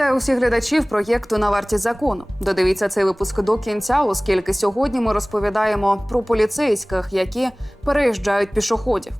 Вітаю усіх глядачів проєкту на варті закону. Додивіться цей випуск до кінця, оскільки сьогодні ми розповідаємо про поліцейських, які переїжджають пішоходів.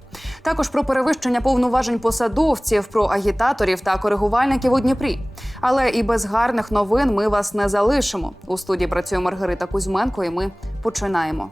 Також про перевищення повноважень посадовців, про агітаторів та коригувальників у Дніпрі. Але і без гарних новин ми вас не залишимо. У студії працює Маргарита Кузьменко, і ми починаємо.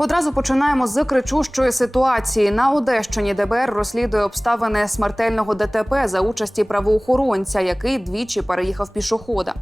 Одразу починаємо з кричущої ситуації. На Одещині ДБР розслідує обставини смертельного ДТП за участі правоохоронця, який двічі переїхав пішохода.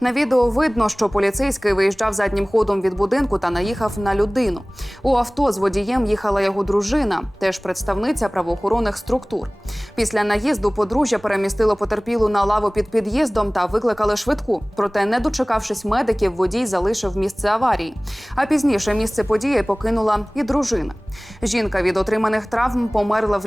На відео видно, що поліцейський виїжджав заднім ходом від будинку та наїхав на людину. У авто з водієм їхала його дружина, теж представниця правоохоронних структур. Після наїзду подружжя перемістило потерпілу на лаву під під'їздом та викликали швидку. Проте, не дочекавшись медиків, водій залишив місце аварії. А пізніше місце події покинула і дружина. Жінка від отриманих травм померла в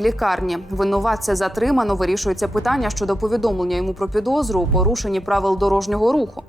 лікарні. Винуватця затримано. Вирішується питання щодо повідомлення йому про підозру у порушенні правил дорожнього руху.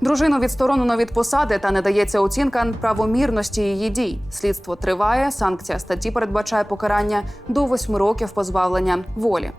Дружину відсторонено від посади та не дається оцінка правомірності її дій. Слідство триває. Санкція статті передбачає покарання до восьми років позбавлення волі.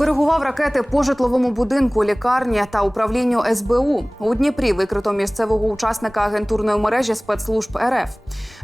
Коригував ракети по житловому будинку, лікарні та управлінню СБУ. У Дніпрі викрито місцевого учасника агентурної мережі спецслужб РФ.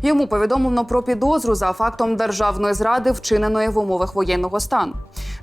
Йому повідомлено про підозру за фактом державної зради, вчиненої в умовах воєнного стану.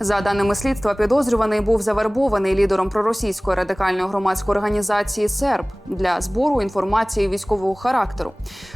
За даними слідства, підозрюваний був завербований лідером проросійської радикальної громадської організації СЕРБ для збору інформації військового характеру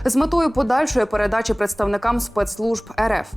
з метою подальшої передачі представникам спецслужб РФ.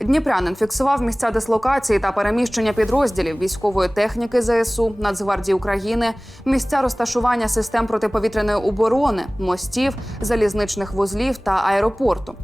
Дніпрянин фіксував місця дислокації та переміщення підрозділів військової техніки ЗСУ, Нацгвардії України, місця розташування систем протиповітряної оборони, мостів, залізничних вузлів та аеропорту.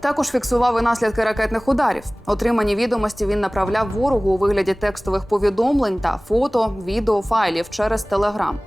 Також фіксував і наслідки ракетних ударів. Отримані відомості він направляв ворогу у вигляді текстових повідомлень та фото, відео, файлів через телеграм.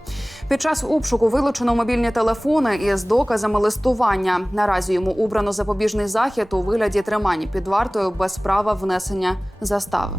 Під час обшуку вилучено мобільні телефони із доказами листування. Наразі йому обрано запобіжний захід у вигляді тримання під вартою без права внесення застави.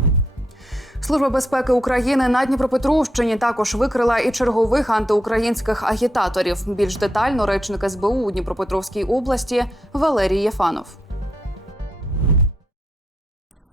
Служба безпеки України на Дніпропетровщині також викрила і чергових антиукраїнських агітаторів. Більш детально речник СБУ у Дніпропетровській області Валерій Єфанов.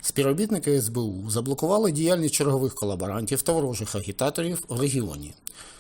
Співробітники СБУ заблокували діяльність чергових колаборантів та ворожих агітаторів в регіоні.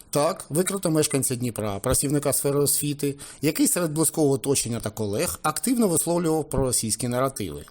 Так, викрито мешканця Дніпра, працівника сфери освіти, який серед близького оточення та колег активно висловлював проросійські наративи.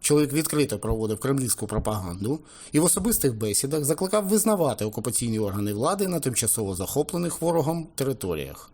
Чоловік відкрито проводив кремлівську пропаганду і в особистих бесідах закликав визнавати окупаційні органи влади на тимчасово захоплених ворогом територіях.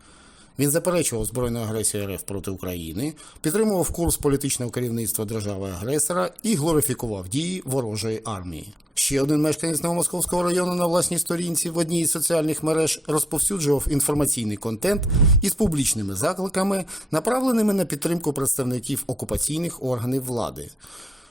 Він заперечував збройну агресію РФ проти України, підтримував курс політичного керівництва держави-агресора і глорифікував дії ворожої армії. Ще один мешканець Новомосковського району на власній сторінці в одній із соціальних мереж розповсюджував інформаційний контент із публічними закликами, направленими на підтримку представників окупаційних органів влади.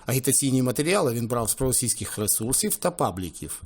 Агітаційні матеріали він брав з проросійських ресурсів та пабліків.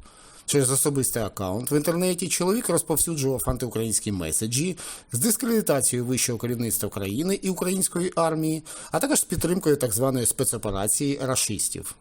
Через особистий аккаунт в інтернеті чоловік розповсюджував антиукраїнські меседжі з дискредитацією вищого керівництва країни і української армії, а також з підтримкою так званої спецоперації рашистів.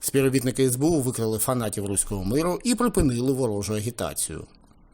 Співробітники СБУ викрили фанатів руського миру і припинили ворожу агітацію.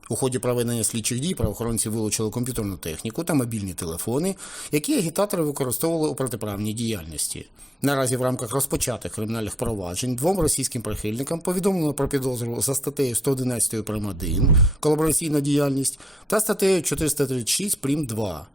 У ході проведення слідчих дій правоохоронці вилучили комп'ютерну техніку та мобільні телефони, які агітатори використовували у протиправній діяльності. Наразі в рамках розпочатих кримінальних проваджень двом російським прихильникам повідомлено про підозру за статтею 111 прим. 1 колабораційна діяльність та статтею 436 прим. 2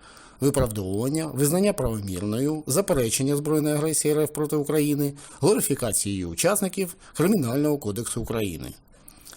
виправдовування, визнання правомірною, заперечення збройної агресії РФ проти України, глорифікації її учасників Кримінального кодексу України.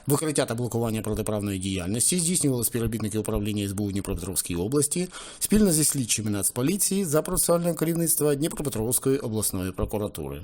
Викриття та блокування протиправної діяльності здійснювали співробітники управління СБУ Дніпропетровської області спільно зі слідчими Нацполіції за процесуального керівництва Дніпропетровської обласної прокуратури.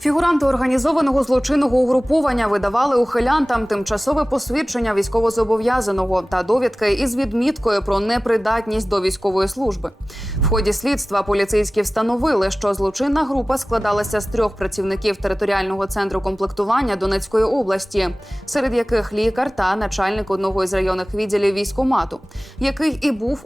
Фігуранти організованого злочинного угруповання видавали ухилянтам тимчасове посвідчення військовозобов'язаного та довідки із відміткою про непридатність до військової служби. В ході слідства поліцейські встановили, що злочинна група складалася з трьох працівників територіального центру комплектування Донецької області, серед яких лікар та начальник одного із районних відділів військомату, який і був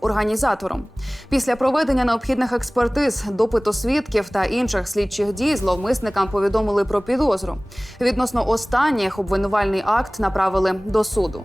організатором. Після проведення необхідних експертиз, допиту свідків та інших слідчих дій зловмисникам повідомили про підозру. Відносно останніх обвинувальний акт направили до суду.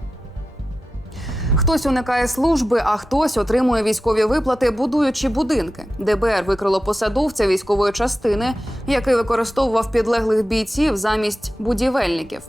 Хтось уникає служби, а хтось отримує військові виплати, будуючи будинки. ДБР викрило посадовця військової частини, який використовував підлеглих бійців замість будівельників.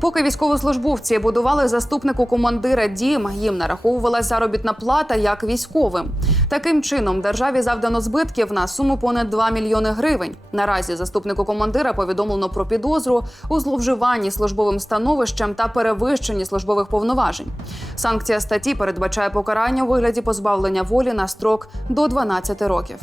Поки військовослужбовці будували заступнику командира дім, їм нараховувалася заробітна плата як військовим. Таким чином, державі завдано збитків на суму понад 2 мільйони гривень. Наразі заступнику командира повідомлено про підозру у зловживанні службовим становищем та перевищенні службових повноважень. Санкція статті передбачає покарання у вигляді позбавлення волі на строк до 12 років.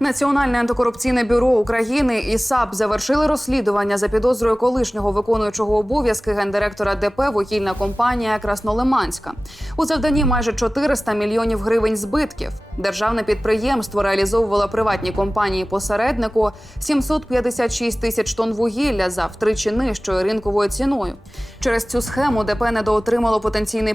Національне антикорупційне бюро України і САП завершили розслідування за підозрою колишнього виконуючого обов'язки гендиректора ДП вугільна компанія Краснолиманська. У завданні майже 400 мільйонів гривень збитків. Державне підприємство реалізовувало приватній компанії посереднику 756 тисяч тонн вугілля за втричі нижчою ринковою ціною. Через цю схему ДП недоотримало потенційний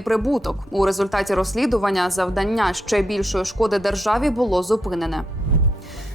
прибуток. У результаті розслідування завдання ще більшої шкоди державі було зупинене.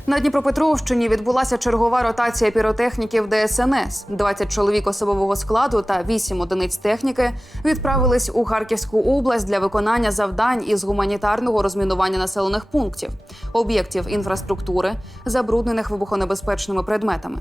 На Дніпропетровщині відбулася чергова ротація піротехніків ДСНС. 20 чоловік особового складу та 8 одиниць техніки відправились у Харківську область для виконання завдань із гуманітарного розмінування населених пунктів, об'єктів інфраструктури, забруднених вибухонебезпечними предметами.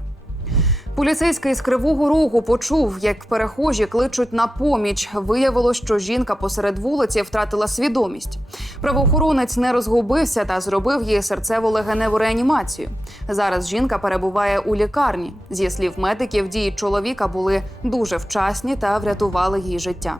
Поліцейський з Кривого Рогу почув, як перехожі кличуть на поміч. Виявилось, що жінка посеред вулиці втратила свідомість. Правоохоронець не розгубився та зробив їй серцево-легеневу реанімацію. Зараз жінка перебуває у лікарні. Зі слів медиків, дії чоловіка були дуже вчасні та врятували їй життя.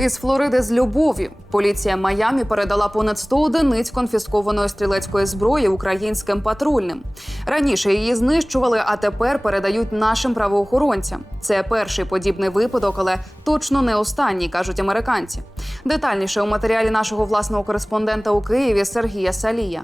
Із Флориди з любов'ю поліція Майамі передала понад 100 одиниць конфіскованої стрілецької зброї українським патрульним. Раніше її знищували, а тепер передають нашим правоохоронцям. Це перший подібний випадок, але точно не останній, кажуть американці. Детальніше у матеріалі нашого власного кореспондента у Києві Сергія Салія.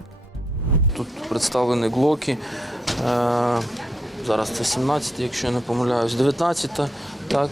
Тут представлені глоки. Е, зараз це 17, якщо я не помиляюсь, 19. Так.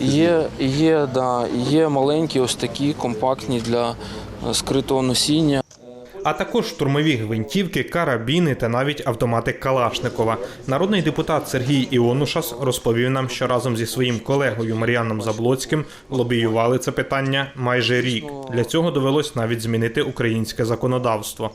Є, є, да, є маленькі, ось такі компактні для е, скритого носіння. а також штурмові гвинтівки, карабіни та навіть автомати Калашникова. Народний депутат Сергій Іонушас розповів нам, що разом зі своїм колегою Мар'яном Заблоцьким лобіювали це питання майже рік. Для цього довелось навіть змінити українське законодавство.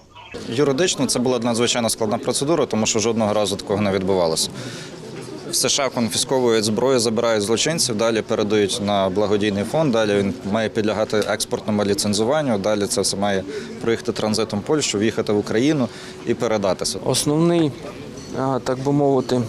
Юридично це була надзвичайно складна процедура, тому що жодного разу такого не відбувалося. В США конфісковують зброю, забирають злочинців, далі передають на благодійний фонд. Далі він має підлягати експортному ліцензуванню. Далі це все має проїхати транзитом Польщу, в'їхати в Україну і передатися. Основний, так би мовити,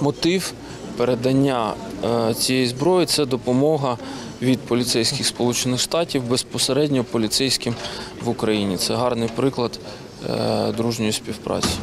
мотив передання е, цієї зброї це допомога від поліцейських Сполучених Штатів безпосередньо поліцейським в Україні. Це гарний приклад е, дружньої співпраці.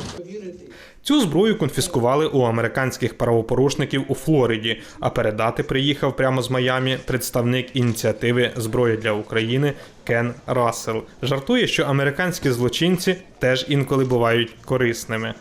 Цю зброю конфіскували у американських правопорушників у Флориді, а передати приїхав прямо з Майамі представник ініціативи Зброя для України Кен Рассел. Жартує, що американські злочинці теж інколи бувають корисними.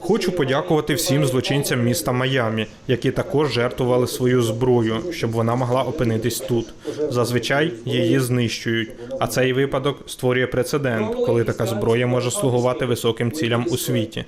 Хочу подякувати всім злочинцям міста Майамі, які також жертвували свою зброю, щоб вона могла опинитись тут. Зазвичай її знищують. А цей випадок створює прецедент, коли така зброя може слугувати високим цілям у світі.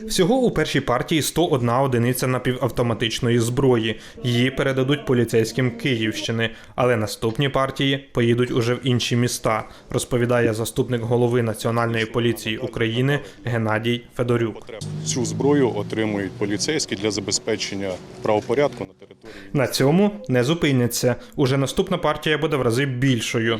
Всього у першій партії 101 одиниця напівавтоматичної зброї. Її передадуть поліцейським Київщини, але наступні партії поїдуть уже в інші міста, розповідає заступник голови Національної поліції України Геннадій Федорюк. Цю зброю отримують поліцейські для забезпечення правопорядку на території. На цьому не зупиняться. Уже наступна партія буде в рази більшою,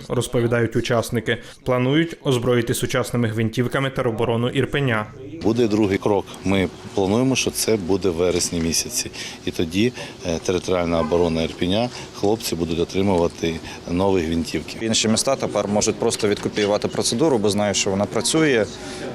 розповідають учасники. Планують озброїти сучасними гвинтівками тероборону Ірпеня. Буде другий крок строк. Ми плануємо, що це буде в вересні місяці. І тоді е, територіальна оборона Ірпіня, хлопці будуть отримувати нові гвинтівки. Інші міста тепер можуть просто відкопіювати процедуру, бо знають, що вона працює,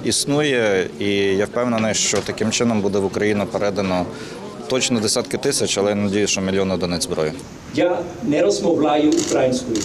існує, і я впевнений, що таким чином буде в Україну передано точно десятки тисяч, але я надію, що мільйони одиниць зброї. Я не розмовляю українською,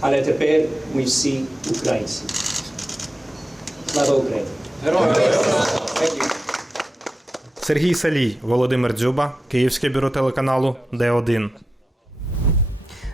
але тепер ми всі українці. Слава Україні! Сергій Салій, Володимир Дзюба, Київське бюро телеканалу Д1.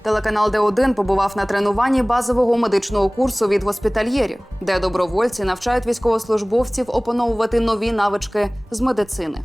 Телеканал Д1 побував на тренуванні базового медичного курсу від госпітальєрів, де добровольці навчають військовослужбовців опановувати нові навички з медицини.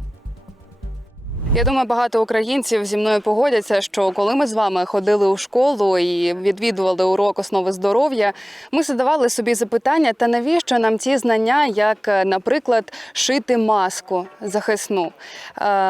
Я думаю, багато українців зі мною погодяться, що коли ми з вами ходили у школу і відвідували урок основи здоров'я, ми задавали собі запитання, та навіщо нам ці знання, як, наприклад, шити маску захисну. Е,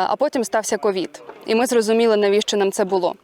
А потім стався ковід, і ми зрозуміли, навіщо нам це було.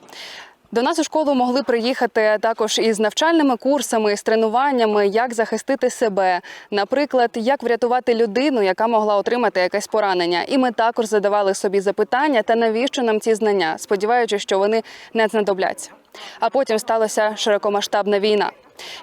До нас у школу могли приїхати також із навчальними курсами, з тренуваннями, як захистити себе, наприклад, як врятувати людину, яка могла отримати якесь поранення. І ми також задавали собі запитання, та навіщо нам ці знання, сподіваючись, що вони не знадобляться. А потім сталася широкомасштабна війна.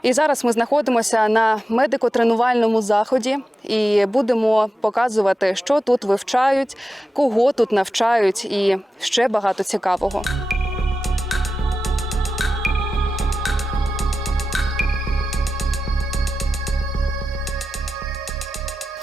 І зараз ми знаходимося на медико-тренувальному заході і будемо показувати, що тут вивчають, кого тут навчають, і ще багато цікавого.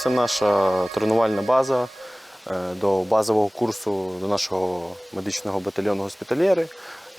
Це наша тренувальна база е, до базового курсу до нашого медичного батальйону госпітальєри.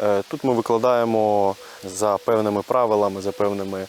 Е, Тут ми викладаємо за певними правилами, за певними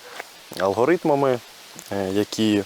алгоритмами, е, які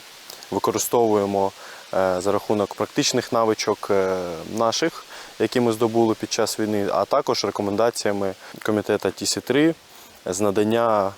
використовуємо за рахунок практичних навичок наших, які ми здобули під час війни, а також рекомендаціями комітету ТІСі-3 з надання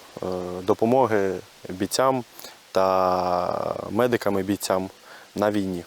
допомоги бійцям та медикам і бійцям на війні.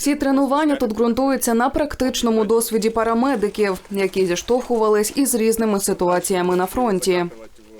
Ці тренування тут ґрунтуються на практичному досвіді парамедиків, які зіштовхувались із різними ситуаціями на фронті.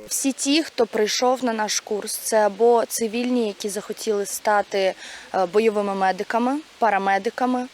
Всі ті, хто прийшов на наш курс, це або цивільні, які захотіли стати е, бойовими медиками, парамедиками,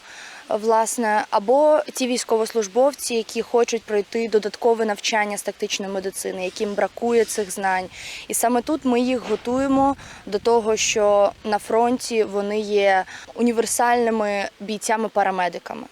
власне, або ті військовослужбовці, які хочуть пройти додаткове навчання з тактичної медицини, яким бракує цих знань. І саме тут ми їх готуємо до того, що на фронті вони є універсальними бійцями-парамедиками.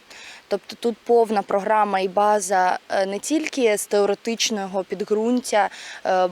Тобто тут повна програма і база е, не тільки з теоретичного підґрунтя, е,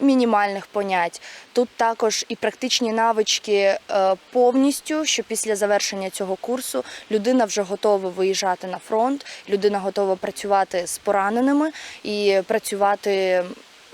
мінімальних понять. Тут також і практичні навички е, повністю, що після завершення цього курсу людина вже готова виїжджати на фронт, людина готова працювати з пораненими і працювати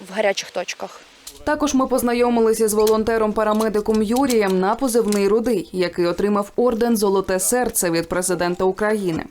в гарячих точках. Також ми познайомилися з волонтером-парамедиком Юрієм на позивний рудий, який отримав орден Золоте серце від президента України.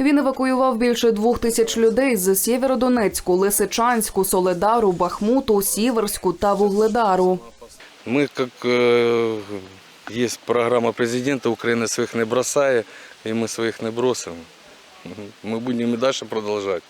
Він евакуював більше двох тисяч людей з Сєвєродонецьку, Лисичанську, Соледару, Бахмуту, Сіверську та Вугледару. Мы, как э, есть программа президента, Украина своих не бросает, и мы своих не бросим. Мы будем и дальше продолжать.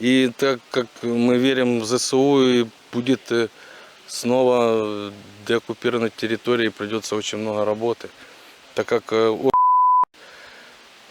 И так как мы верим в ЗСУ, и будет э, снова деоккупированной территории, придется очень много работы. Так как э, о-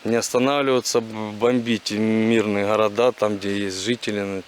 не останавливаться, б- бомбить мирные города, там, где есть жители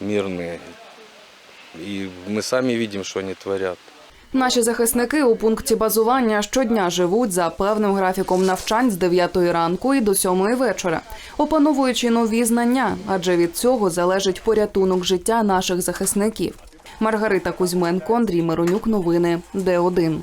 мирные. И мы сами видим, что они творят. Наші захисники у пункті базування щодня живуть за певним графіком навчань з 9 ранку і до 7 вечора, опановуючи нові знання, адже від цього залежить порятунок життя наших захисників. Маргарита Кузьменко, Андрій Миронюк. Новини Д1.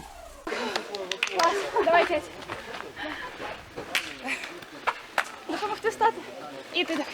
Допомогти встати? І ти давай.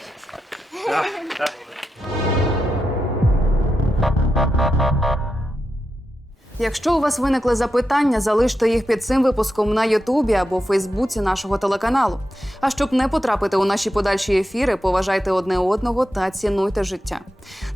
Якщо у вас виникли запитання, залиште їх під цим випуском на Ютубі або Фейсбуці нашого телеканалу. А щоб не потрапити у наші подальші ефіри, поважайте одне одного та цінуйте життя.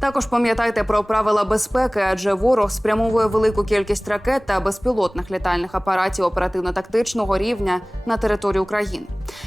Також пам'ятайте про правила безпеки, адже ворог спрямовує велику кількість ракет та безпілотних літальних апаратів оперативно-тактичного рівня на територію України.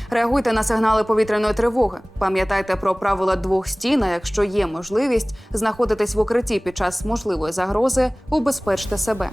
Реагуйте на сигнали повітряної тривоги. Пам'ятайте про правила двох стін. а Якщо є можливість знаходитись в укритті під час можливої загрози, убезпечте себе.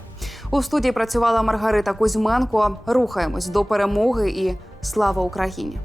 У студії працювала Маргарита Кузьменко. Рухаємось до перемоги і слава Україні!